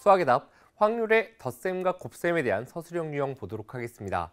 수학의 답 확률의 덧셈과 곱셈에 대한 서술형 유형 보도록 하겠습니다.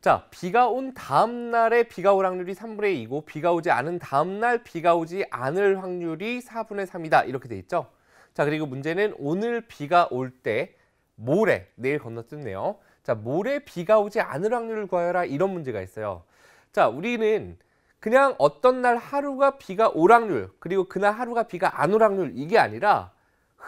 자, 비가 온 다음 날에 비가 올 확률이 3분의 2고 비가 오지 않은 다음 날 비가 오지 않을 확률이 4분의 3이다. 이렇게 돼 있죠. 자, 그리고 문제는 오늘 비가 올 때 모레, 내일 건너뛰네요. 자, 모레 비가 오지 않을 확률을 구하여라. 이런 문제가 있어요. 자, 우리는 그냥 어떤 날 하루가 비가 올 확률, 그리고 그날 하루가 비가 안 올 확률 이게 아니라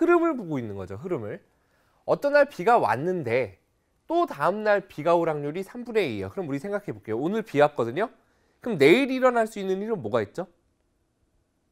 흐름을 보고 있는 거죠. 흐름을. 어떤 날 비가 왔는데 또 다음 날 비가 올 확률이 3분의 2예요. 그럼 우리 생각해 볼게요. 오늘 비 왔거든요. 그럼 내일 일어날 수 있는 일은 뭐가 있죠?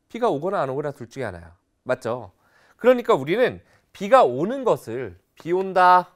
비가 오거나 안 오거나 둘 중에 하나야. 맞죠? 그러니까 우리는 비가 오는 것을 비 온다를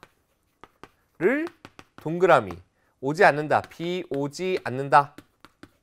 동그라미 오지 않는다. 비 오지 않는다.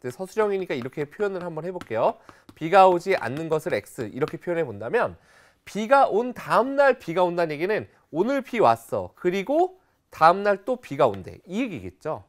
서술형이니까 이렇게 표현을 한번 해볼게요. 비가 오지 않는 것을 x 이렇게 표현해 본다면 비가 온 다음 날 비가 온다는 얘기는 오늘 비 왔어. 그리고 다음 날 또 비가 온대. 이 얘기겠죠.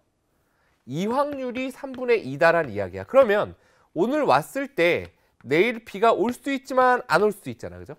이 확률이 3분의 2다란 이야기야. 그러면 오늘 왔을 때 내일 비가 올 수도 있지만 안 올 수도 있잖아. 그죠?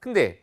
근데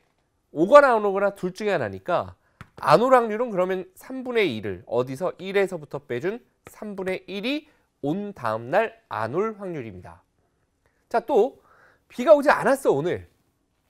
오거나 안 오거나 둘 중에 하나니까 안 올 확률은 그러면 3분의 2를 어디서 1에서부터 빼준 3분의 1이 온 다음 날 안 올 확률입니다. 자, 또 비가 오지 않았어, 오늘.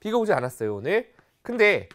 비가 오지 않았어요, 오늘. 근데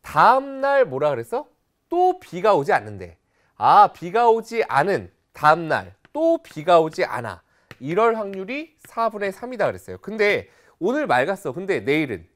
다음 날 뭐라 그랬어? 또 비가 오지 않는데. 아, 비가 오지 않은 다음 날 또 비가 오지 않아. 이럴 확률이 4분의 3이다 그랬어요. 근데 오늘 맑았어. 근데 내일은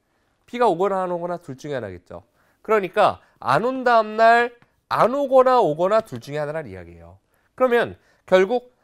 비가 오거나 안 오거나 둘 중에 하나겠죠. 그러니까 안 온 다음 날 안 오거나 오거나 둘 중에 하나란 이야기예요. 그러면 결국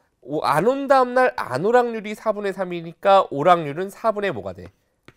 안 온 다음 날 안 올 확률이 4분의 3이니까 올 확률은 4분의 뭐가 돼?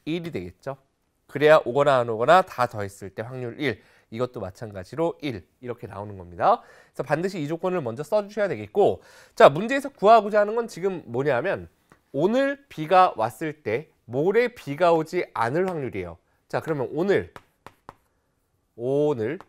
1이 되겠죠. 그래야 오거나 안 오거나 다 더했을 때 확률 1. 이것도 마찬가지로 1 이렇게 나오는 겁니다. 그래서 반드시 이 조건을 먼저 써주셔야 되겠고 자 문제에서 구하고자 하는 건 지금 뭐냐면 오늘 비가 왔을 때 모레 비가 오지 않을 확률이에요. 자 그러면 오늘 오늘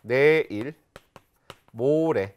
내일 모레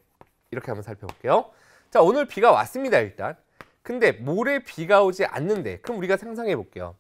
이렇게 한번 살펴볼게요. 자 오늘 비가 왔습니다 일단. 근데 모레 비가 오지 않는데 그럼 우리가 상상해 볼게요.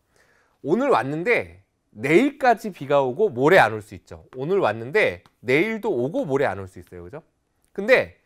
오늘 왔는데 내일까지 비가 오고 모레 안 올 수 있죠. 오늘 왔는데 내일도 오고 모레 안 올 수 있어요. 그죠? 근데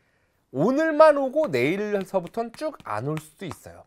오늘만 오고 내일서부터는 쭉 안 올 수도 있어요.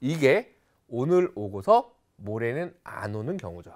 이게 오늘 오고서 모레는 안 오는 경우죠.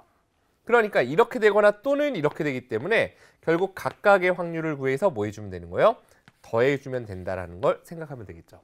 그러니까 이렇게 되거나 또는 이렇게 되기 때문에 결국 각각의 확률을 구해서 뭐 해주면 되는 거예요? 더해주면 된다라는 걸 생각하면 되겠죠.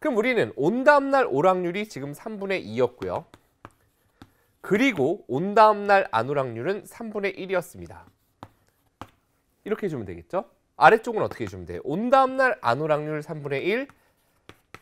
그럼 우리는 온 다음날 올 확률이 지금 3분의 2였고요. 그리고 온 다음날 안올 확률은 3분의 1이었습니다. 이렇게 해주면 되겠죠? 아래쪽은 어떻게 해주면 돼요? 온 다음날 안올 확률 3분의 1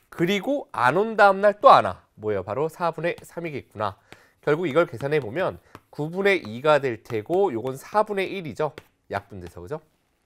그리고 안 온 다음날 또 안 와. 뭐예요? 바로 4분의 3이겠구나. 결국 이걸 계산해 보면 9분의 2가 될 테고 요건 4분의 1이죠. 약분돼서 그죠?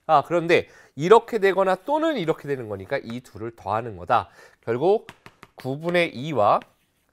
아 그런데 이렇게 되거나 또는 이렇게 되는 거니까 이 둘을 더하는 거다. 결국 9분의 2와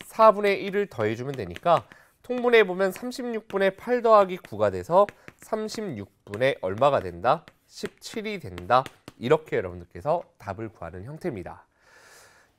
4분의 1을 더해주면 되니까 통분해 보면 36분의 8 더하기 9가 돼서 36분의 얼마가 된다? 17이 된다. 이렇게 여러분들께서 답을 구하는 형태입니다.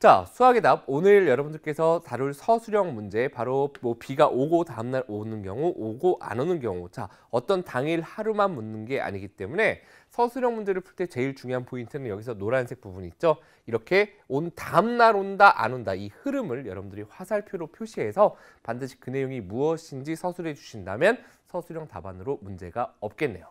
자, 수학의 답. 오늘 여러분들께서 다룰 서술형 문제 바로 뭐 비가 오고 다음날 오는 경우, 오고 안 오는 경우. 자, 어떤 당일 하루만 묻는 게 아니기 때문에 서술형 문제를 풀 때 제일 중요한 포인트는 여기서 노란색 부분 있죠. 이렇게 온 다음날 온다, 안 온다 이 흐름을 여러분들이 화살표로 표시해서 반드시 그 내용이 무엇인지 서술해 주신다면 서술형 답안으로 문제가 없겠네요.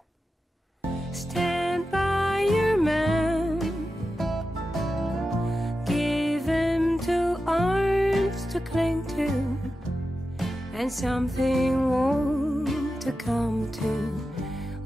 And something warm to come to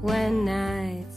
when nights